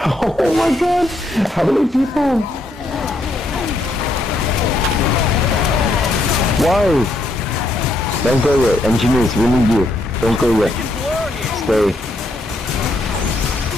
Oh my god! How many people? Why? Don't go yet. Engineers, we need you. Don't go yet. Stay.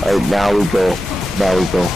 Alright, now we go. Now we go.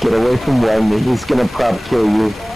Get away from Wagner. He's gonna prop kill you.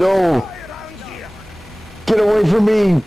No! Get away from me!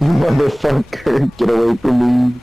You motherfucker! Get away from me!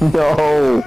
No!